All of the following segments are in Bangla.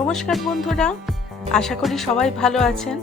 নমস্কার বন্ধুরা, আশা করি সবাই ভালো আছেন।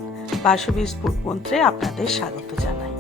বাসবিজ ফুড মন্ত্রে আপনাদের স্বাগত জানাই।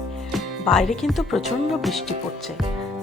বাইরে কিন্তু প্রচণ্ড বৃষ্টি পড়ছে,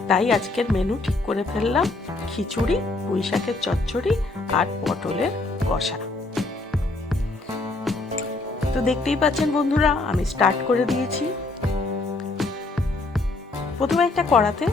তাই আজকের মেনু ঠিক করে ফেললাম খিচুড়ি শাকের চচ্চড়ি আর পটলের কষা। তো দেখতেই পাচ্ছেন বন্ধুরা, আমি স্টার্ট করে দিয়েছি। প্রথমে একটা কড়াতে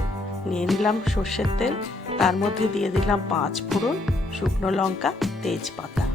নিয়ে নিলাম সর্ষের তেল, তার মধ্যে দিয়ে দিলাম পাঁচ ফোড়ন, শুকনো লঙ্কা, তেজপাতা।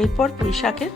এরপর পুঁই শাকের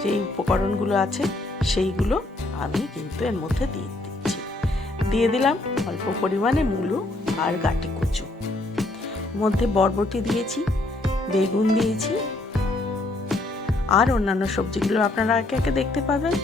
যেই উপকরণগুলো আছে, সেইগুলো আমি কিন্তু এর মধ্যে দিয়ে দিচ্ছি। দিয়ে দিলাম অল্প পরিমাণে মূলো আর গাটি কুচু। মধ্যে বরবটি দিয়েছি, বেগুন দিয়েছি আর অন্যান্য সবজিগুলো আপনারা একে একে দেখতে পাবেন।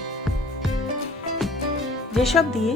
যেসব দিয়ে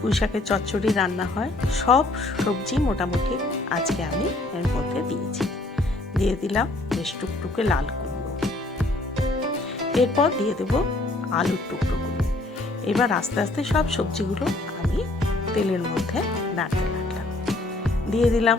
পুঁইশাকের চচ্চড়ি রান্না হয়, সব সবজি মোটামুটি আজকে আমি এর মধ্যে দিয়েছি। দিয়ে দিলাম বেশ টুকটুকে লাল কুমড়ো। এরপর দিয়ে দেব আলুর টুকরোগুলো এবার আস্তে আস্তে সব সবজিগুলো আমি তেলের মধ্যে নাড়তে লাগলাম। দিয়ে দিলাম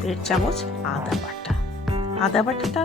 দেড় চামচ আদা বাটা। আদা বাটাটা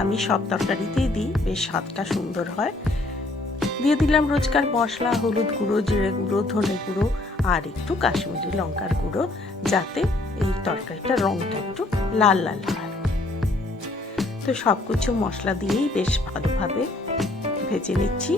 আমি সব তরকারিতেই দিই, বেশ স্বাদটা সুন্দর হয়। দিয়ে দিলাম রোজকার মশলা, হলুদ গুঁড়ো, জিরে গুঁড়ো, ধনে গুঁড়ো আর একটু কাশ্মীরি লঙ্কার গুঁড়ো, যাতে এই তরকারিটার রঙটা একটু লাল লাল হয়। তো সব কিছু মশলা দিয়েই বেশ ভালোভাবে ভেজে নিচ্ছি।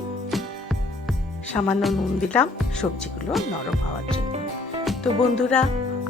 সামান্য নুন দিলাম, সবজিগুলো নরম হওয়ার জন্য। তো বন্ধুরা,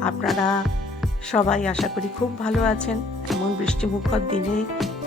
আপনারা সবাই আশা করি খুব ভালো আছেন। এমন বৃষ্টিমুখর দিনে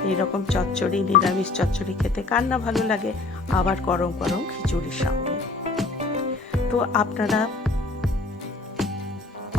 এইরকম চচ্চড়ি, নিরামিষ চচ্চড়ি খেতে কার না ভালো লাগে? আবার গরম গরম খিচুড়ির সঙ্গে। তো আপনারা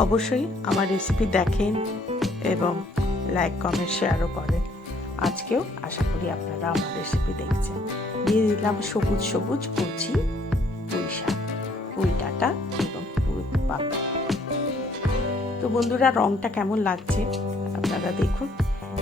অবশ্যই আমার রেসিপি দেখেন এবং লাইক কমেন্ট শেয়ারও করেন। আজকেও আশা করি আপনারা আমার রেসিপি দেখছেন। দিয়ে দিলাম সবুজ সবুজ কুচি, পুঁই শাক, পুঁই ডাটা এবং পুঁই পাতা তো বন্ধুরা, রংটা কেমন লাগছে আপনারা দেখুন।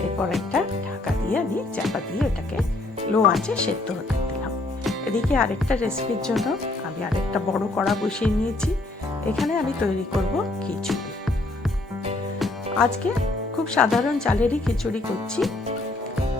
এরপর একটা ঢাকা দিয়ে আমি চাপা দিয়ে ওটাকে লো আছে সেদ্ধ হতে দিলাম। এদিকে আরেকটা রেসিপির জন্য আমি আরেকটা বড় কড়া বসিয়ে নিয়েছি। এখানে আমি তৈরি করব খিচুড়ি। আজকে খুব সাধারণ চালেরই খিচুড়ি করছি।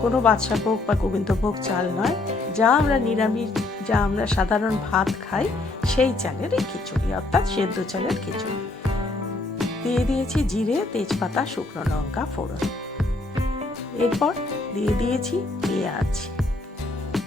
কোনো বাদশাভোগ বা গোবিন্দভোগ চাল নয়। যা আমরা নিরামিষ, যা আমরা সাধারণ ভাত খাই, সেই চালেরই খিচুড়ি, অর্থাৎ সেদ্ধ চালের খিচুড়ি। দিয়ে দিয়েছি জিরে, তেজপাতা, শুকনো লঙ্কা, ফোড়ন। এরপর দিয়ে দিয়েছি পেঁয়াজ।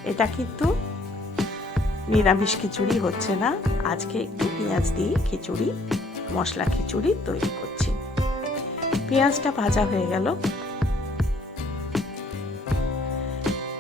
এটা কিন্তু নিরামিষ খিচুড়ি, হচ্ছে না। আজকে একটু পেঁয়াজ দিয়ে খিচুড়ি, মশলা খিচুড়ি তৈরি করছি। পেঁয়াজটা ভাজা হয়ে গেল।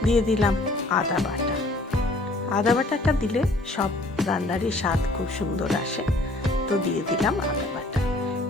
দিয়ে দিলাম আদা বাটা। আদা বাটাটা দিলে সব রান্নারই স্বাদ খুব সুন্দর আসে। তো দিয়ে দিলাম আদা বাটা।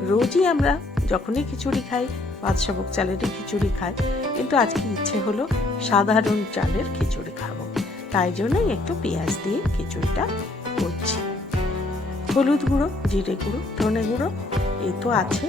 রোজই আমরা যখনই খিচুড়ি খাই বাদশাভোগ চালেরই খিচুড়ি খাই, কিন্তু আজকে ইচ্ছে হলো সাধারণ চালের খিচুড়ি খাব। তাই জন্যই একটু পেঁয়াজ দিয়ে খিচুড়িটা করছি। হলুদ গুঁড়ো, জিরে গুঁড়ো, ধনে গুঁড়ো, এই তো আছে।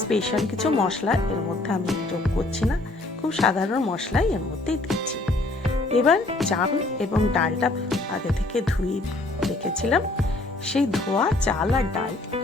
স্পেশাল কিছু মশলা এর মধ্যে আমি যোগ করছি না। খুব সাধারণ মশলাই এর মধ্যেই দিচ্ছি। এবার চাল এবং ডালটা আগে থেকে ধুয়ে রেখেছিলাম। সেই ধোয়া চাল আর ডাল,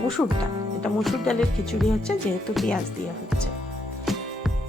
মুসুর ডাল। এটা মুসুর ডালের খিচুড়ি হচ্ছে, যেহেতু পেঁয়াজ দিয়ে হচ্ছে।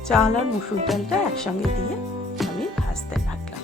চাল আর মুসুর ডালটা একসঙ্গে দিয়ে আমি ভাজতে লাগলাম।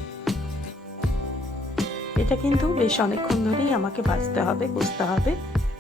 এটা কিন্তু বেশ অনেকক্ষণ ধরেই আমাকে ভাজতে হবে, কষতে হবে।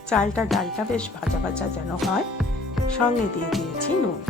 চালটা, ডালটা বেশ ভাজা ভাজা যেন হয়। সঙ্গে দিয়ে দিয়েছি নুন।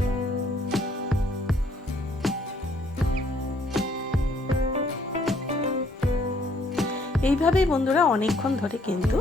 এইভাবেই বন্ধুরা অনেকক্ষণ ধরে কিন্তু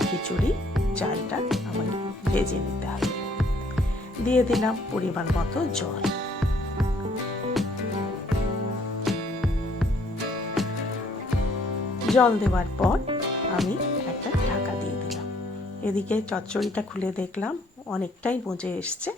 খিচুড়ি, চালটা আমার ভেজে নিতে হবে। দিয়ে দিলাম পরিমাণ মতো জল। জল দেওয়ার পর আমি একটা ঢাকা দিয়ে দিলাম। এদিকে চচ্চড়িটা খুলে দেখলাম, অনেকটাই মজে এসছে।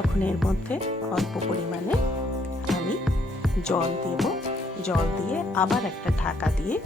তখন এর মধ্যে অল্প পরিমাণে আমি জল দেব। জল দিয়ে আবার একটা ঢাকা দিয়ে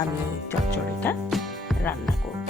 আমি চচ্চড়িটা রান্না করব।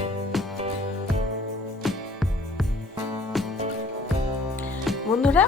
বন্ধুরা,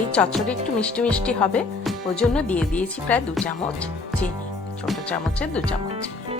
এই চচ্চড়ি একটু মিষ্টি মিষ্টি হবে। ওই জন্য দিয়ে দিয়েছি প্রায় দু চামচ চিনি, ছোট চামচের দু চামচ চিনি।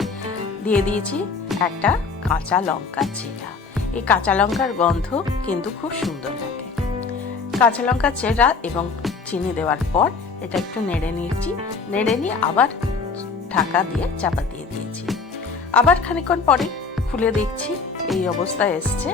দিয়ে দিয়েছি একটা কাঁচা লঙ্কা চিরা। এই কাঁচা লঙ্কার গন্ধ কিন্তু খুব সুন্দর লাগে। কাঁচা লঙ্কা চেরা এবং চিনি দেওয়ার পর এটা একটু নেড়ে নিয়েছি। নেড়ে নিয়ে আবার ঢাকা দিয়ে চাপা দিয়ে দিয়েছি। আবার খানিকক্ষণ পরে খুলে দেখছি এই অবস্থায় এসছে।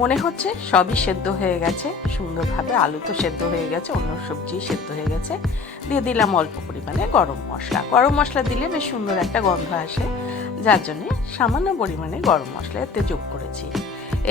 মনে হচ্ছে সবই সেদ্ধ হয়ে গেছে। সুন্দরভাবে আলু তো সেদ্ধ হয়ে গেছে, অন্য সবজি সেদ্ধ হয়ে গেছে। দিয়ে দিলাম অল্প পরিমাণে গরম মশলা। গরম মশলা দিলে বেশ সুন্দর একটা গন্ধ আসে। যার জন্যে সামান্য পরিমাণে গরম মশলা এতে যোগ করেছি।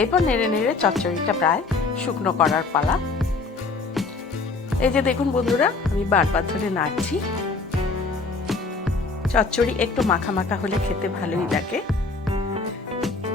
এরপর নেড়ে নেড়ে চচ্চড়িটা প্রায় শুকনো করার পালা। এই যে দেখুন বন্ধুরা, আমি বারবার ধরে নাড়ছি। চচ্চড়ি একটু মাখা মাখা হলে খেতে ভালোই লাগে।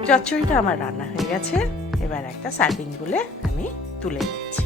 চচ্চড়িটা আমার রান্না হয়ে গেছে। এবার একটা সার্ভিং বলে আমি তুলে নিচ্ছি।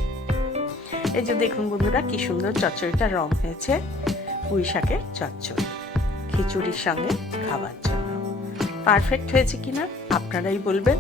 এই যে দেখুন বন্ধুরা, কি সুন্দর চচ্চড়িটা রং হয়েছে। পুঁই শাকের চচ্চড়ি, খিচুড়ির সঙ্গে খাবার জন্য। পারফেক্ট হয়েছে কিনা আপনারাই বলবেন।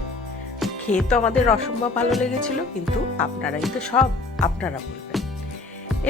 খেয়ে তো আমাদের অসম্ভব ভালো লেগেছিল, কিন্তু আপনারাই তো সব, আপনারা বলবেন।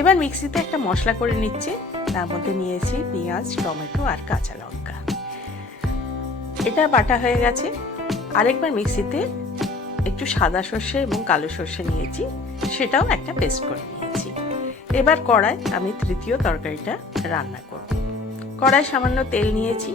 এবার মিক্সিতে একটা মশলা করে নিচ্ছি, তার মধ্যে নিয়েছি পেঁয়াজ, টমেটো আর কাঁচা লঙ্কা। এটা বাটা হয়ে গেছে। আরেকবার মিক্সিতে একটু সাদা সর্ষে এবং কালো সর্ষে নিয়েছি, সেটাও একটা পেস্ট করে নিয়েছি। এবার কড়াই আমি তৃতীয় তরকারিটা রান্না করব। কড়াই সামান্য তেল নিয়েছি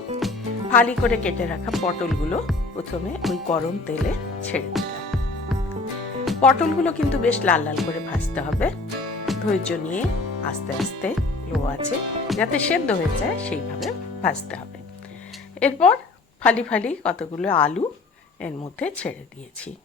ফালি করে কেটে রাখা পটলগুলো প্রথমে ওই গরম তেলে ছেড়ে দিলাম। পটলগুলো কিন্তু বেশ লাল লাল করে ভাজতে হবে। ধৈর্য নিয়ে আস্তে আস্তে লো আছে যাতে সেদ্ধ হয়ে যায় সেইভাবে ভাজতে হবে। এরপর ফালি ফালি কতগুলো আলু এর মধ্যে ছেড়ে দিয়েছি।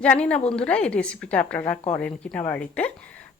জানি না বন্ধুরা, এই রেসিপিটা আপনারা করেন কিনা বাড়িতে,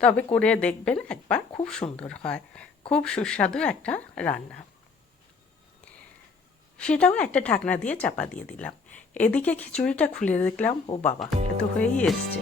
তবে করে দেখবেন একবার, খুব সুন্দর হয়। খুব সুস্বাদু একটা রান্না। সেটাও একটা ঢাকনা দিয়ে চাপা দিয়ে দিলাম। এদিকে খিচুড়িটা খুলে দেখলাম, ও বাবা, এত হয়েই এসছে।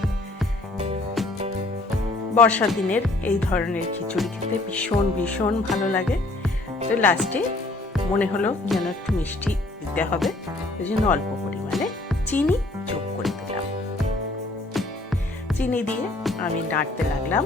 বর্ষার দিনের এই ধরনের খিচুড়ি খেতে ভীষণ ভীষণ ভালো লাগে। তো লাস্টে মনে হলো যেন একটু মিষ্টি দিতে হবে, ওই জন্য অল্প পরিমাণে চিনি যোগ করে দিলাম। চিনি দিয়ে আমি নাড়তে লাগলাম।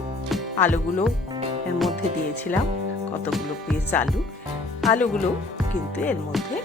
আলুগুলো এর মধ্যে দিয়েছিলাম, কতগুলো পিস আলু। আলুগুলো কিন্তু এর মধ্যে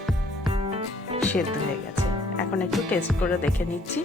সেদ্ধ হয়ে গেছে। এখন একটু টেস্ট করে দেখে নিচ্ছি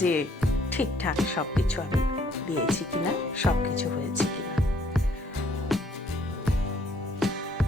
যে ঠিকঠাক সব কিছু আমি দিয়েছি কিনা সব কিছু হয়েছে কিনা।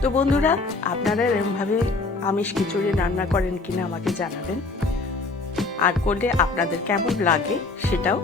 তো বন্ধুরা, আপনারা এরমভাবে আমিষ খিচুড়ি রান্না করেন কিনা আমাকে জানাবেন। আর করলে আপনাদের কেমন লাগে সেটাও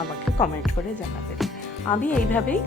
আমাকে কমেন্ট করে জানাবেন। আমি এইভাবেই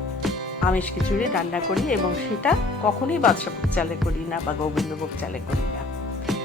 আমিষ খিচুড়ি রান্না করি এবং সেটা কখনোই বাদশাভোগ চালে করি না বা গোবিন্দভোগ চালে করি না।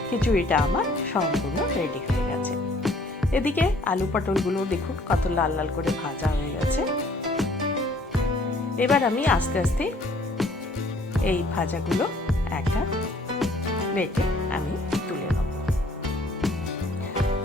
খিচুড়িটা আমার সম্পূর্ণ রেডি হয়ে গেছে। এদিকে আলু পটলগুলো দেখুন কত লাল লাল করে ভাজা হয়ে গেছে। এবার আমি আস্তে আস্তে এই ভাজাগুলো একটা প্লেটে আমি তুলে নেব।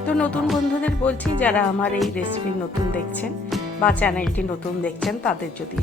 তো নতুন বন্ধুদের বলছি, যারা আমার এই রেসিপি নতুন দেখছেন বা চ্যানেলটি নতুন দেখছেন, তাদের যদি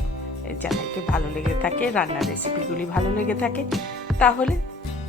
চ্যানেলটি ভালো লেগে থাকে, রান্নার রেসিপিগুলি ভালো লেগে থাকে, তাহলে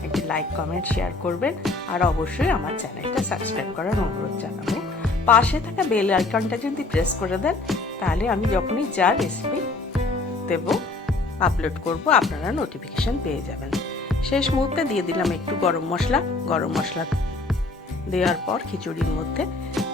একটি লাইক কমেন্ট শেয়ার করবেন। আর অবশ্যই আমার চ্যানেলটা সাবস্ক্রাইব করার অনুরোধ জানাব। পাশে থাকা বেল আইকনটা যদি প্রেস করে দেন, তাহলে আমি যখনই যা রেসিপি দেব আপলোড করব, আপনারা নোটিফিকেশান পেয়ে যাবেন। শেষ মুহূর্তে দিয়ে দিলাম একটু গরম মশলা। গরম মশলা দেওয়ার পর খিচুড়ির মধ্যে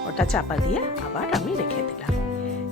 ওটা চাপা দিয়ে আবার আমি রেখে দিলাম।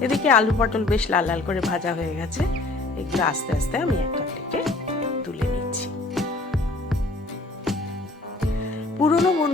এদিকে আলু পটল বেশ লাল লাল করে ভাজা হয়ে গেছে। এগুলো আস্তে আস্তে আমি একটা প্লেটে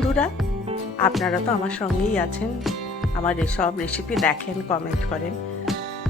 বন্ধুরা, আপনারা তো আমার সঙ্গেই আছেন। আমার সব রেসিপি দেখেন কমেন্ট করেন।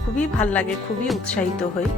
খুবই ভালো লাগে, খুবই উৎসাহিত হই।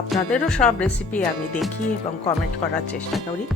আপনাদেরও সব রেসিপি আমি দেখি এবং কমেন্ট করার চেষ্টা করি।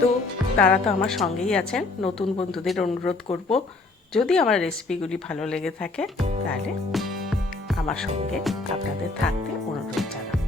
তো তারা তো আমার সঙ্গেই আছেন, নতুন বন্ধুদের অনুরোধ করব, যদি আমার রেসিপিগুলি ভালো লেগে থাকে, তাহলে আমার সঙ্গে আপনাদের থাকতে অনুরোধ জানাব।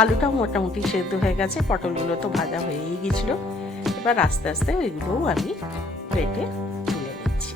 আলুটাও মোটামুটি সেদ্ধ হয়ে গেছে, পটলগুলো তো ভাজা হয়েই গেছিল। এবার আস্তে আস্তে ওইগুলোও আমি প্লেটে তুলে নিচ্ছি।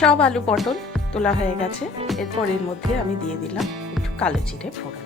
সব আলু পটল তোলা হয়ে গেছে। এরপর এর মধ্যে আমি দিয়ে দিলাম একটু কালো জিরে ফোড়ন।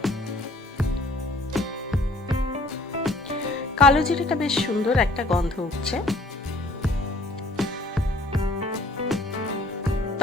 কালো জিরেটা বেশ সুন্দর একটা গন্ধ উঠছে।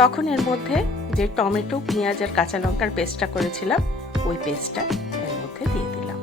তখন এর মধ্যে যে টমেটো, পেঁয়াজ আর কাঁচা লঙ্কার পেস্টটা করেছিলাম, ওই পেস্টটা এর মধ্যে দিয়ে দিলাম।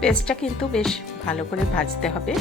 পেস্টটা কিন্তু বেশ ভালো করে ভাজতে হবে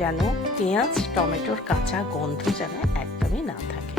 যেন পেঁয়াজ, টমেটোর কাঁচা গন্ধ যেন একদমই না থাকে।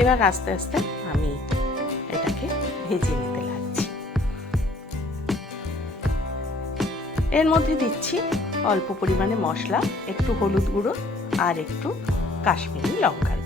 এবার আস্তে আস্তে আমি এটাকে ভেজে নিতে লাগছি। এর মধ্যে দিচ্ছি অল্প পরিমাণে মশলা, একটু হলুদ গুঁড়ো আর একটু কাশ্মীরি লঙ্কার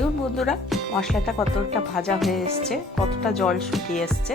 দেখুন বন্ধুরা, মশলাটা কতটা ভাজা হয়ে এসছে, কতটা জল শুকিয়ে এসছে।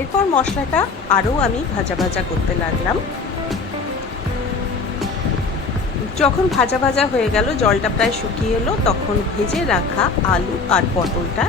এরপর মশলাটা আরও আমি ভাজা ভাজা করতে লাগলাম। যখন ভাজা ভাজা হয়ে গেল, জলটা প্রায় শুকিয়ে এলো, তখন ভেজে রাখা আলু আর পটলটা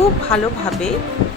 খুব ভালোভাবে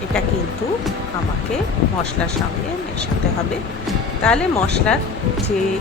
এটা কিন্তু আমাকে মশলার সঙ্গে মেশাতে হবে। তাহলে মশলার যে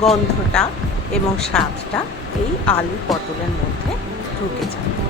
গন্ধটা এবং স্বাদটা এই আলু পটলের মধ্যে ঢুকে যাবে।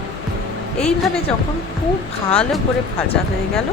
এইভাবে যখন খুব ভালো করে ভাজা হয়ে গেল,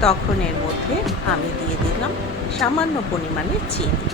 তখন এর মধ্যে আমি দিয়ে দিলাম সামান্য পরিমাণে চিনি।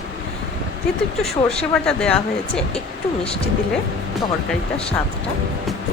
যেহেতু একটু সর্ষে বাটা দেওয়া হয়েছে, একটু মিষ্টি দিলে তরকারিটার স্বাদটা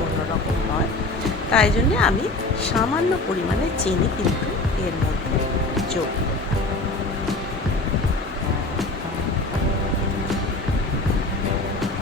অন্যরকম হয়। তাই জন্য আমি সামান্য পরিমাণে চিনি কিন্তু এর মধ্যে যোগ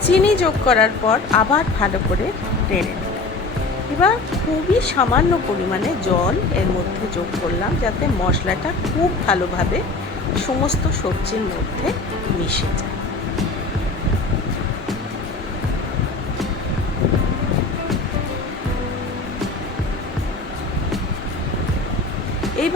চিনি যোগ করার পর আবার ভালো করে টেনে এবার খুবই সামান্য পরিমাণে জল এর মধ্যে যোগ করলাম যাতে মশলাটা খুব ভালোভাবে সমস্ত সবজির মধ্যে মিশে যায়।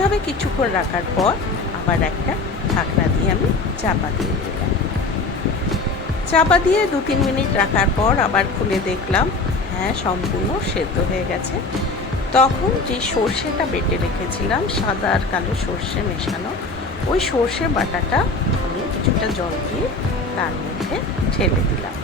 এইভাবে কিছুক্ষণ রাখার পর আবার একটা ঢাকনা দিয়ে আমি চাপা দিয়ে দিলাম। চাপা দিয়ে দু তিন মিনিট রাখার পর আবার খুলে দেখলাম হ্যাঁ সম্পূর্ণ সেদ্ধ হয়ে গেছে। তখন যে সর্ষেটা বেটে রেখেছিলাম, সাদা আর কালো সর্ষে মেশানো, ওই সর্ষে বাটাটা আমি কিছুটা জল দিয়ে তার মধ্যে ঢেলে দিলাম।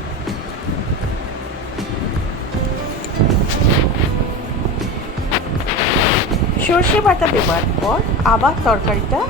সর্ষে বাটা দেওয়ার পর আবার তরকারিটা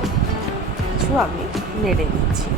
কিছু আমি নেড়ে নিচ্ছি।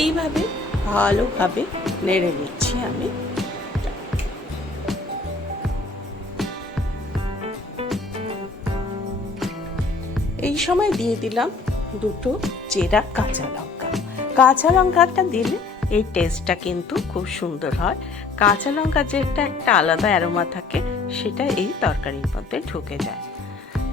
এইভাবে ভালোভাবে নেড়ে নিচ্ছি আমি। এই সময় দিয়ে দিলাম দুটো চেরা কাঁচা লঙ্কা। কাঁচা লঙ্কাটা দিলে এই টেস্টটা কিন্তু খুব সুন্দর হয়। কাঁচা লঙ্কা যেটা একটা আলাদা অ্যারোমা থাকে, সেটা এই তরকারির মধ্যে ঢুকে যায়।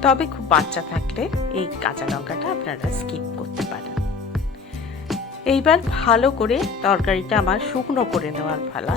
তবে খুব বাচ্চা থাকলে এই কাঁচা লঙ্কাটা আপনারা স্কিপ করতে পারেন। এইবার ভালো করে তরকারিটা আমার শুকনো করে নেওয়ার ফালা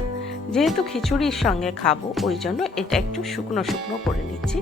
যেহেতু খিচুড়ির সঙ্গে খাব, ওই জন্য এটা একটু শুকনো শুকনো করে নিচ্ছি।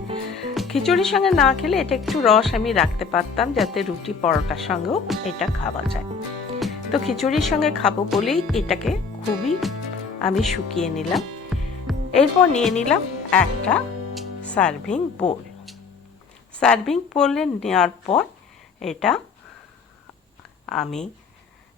খিচুড়ির সঙ্গে না খেলে এটা একটু রস আমি রাখতে পারতাম, যাতে রুটি পরোটার সঙ্গেও এটা খাওয়া যায়। তো খিচুড়ির সঙ্গে খাব বলেই এটাকে খুবই আমি শুকিয়ে নিলাম। এরপর নিয়ে নিলাম একটা সার্ভিং বোল। সার্ভিং বোলে নেওয়ার পর এটা আমি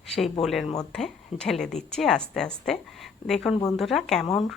সেই বোলের মধ্যে ঢেলে দিচ্ছি আস্তে আস্তে। দেখুন বন্ধুরা কেমন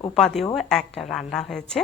উপাদেয় একটা রান্না হয়েছে।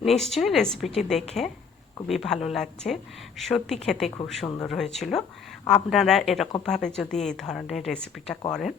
নিশ্চয়ই রেসিপিটি দেখে খুবই ভালো লাগছে। সত্যি খেতে খুব সুন্দর হয়েছিল। আপনারা এরকমভাবে যদি এই ধরনের রেসিপিটা করেন,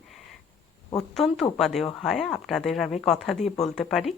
অত্যন্ত উপাদেয় হয়। আপনাদের আমি কথা দিয়ে বলতে পারি,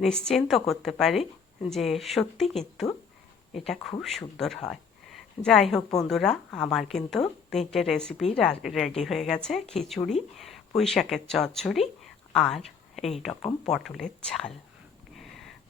নিশ্চিন্ত করতে পারি যে সত্যি কিন্তু এটা খুব সুন্দর হয়। যাই হোক বন্ধুরা, আমার কিন্তু তিনটে রেসিপি রেডি হয়ে গেছে। খিচুড়ি পুঁই শাকের চচ্চড়ি আর এই রকম পটলের ঝাল।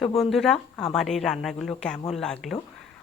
তো বন্ধুরা, আমার এই রান্নাগুলো কেমন লাগল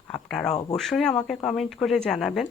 আপনারা অবশ্যই আমাকে কমেন্ট করে জানাবেন।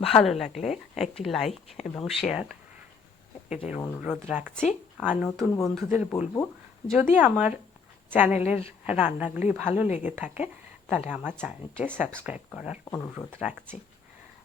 ভালো লাগলে একটি লাইক এবং শেয়ার এদের অনুরোধ রাখছি। আর নতুন বন্ধুদের বলব, যদি আমার চ্যানেলের রান্নাগুলি ভালো লেগে থাকে, তাহলে আমার চ্যানেলটি সাবস্ক্রাইব করার অনুরোধ রাখছি।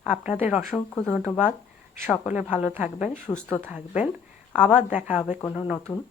আপনাদের অসংখ্য ধন্যবাদ। সকলে ভালো থাকবেন, সুস্থ থাকবেন। আবার দেখা হবে কোনো নতুন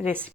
রেসিপি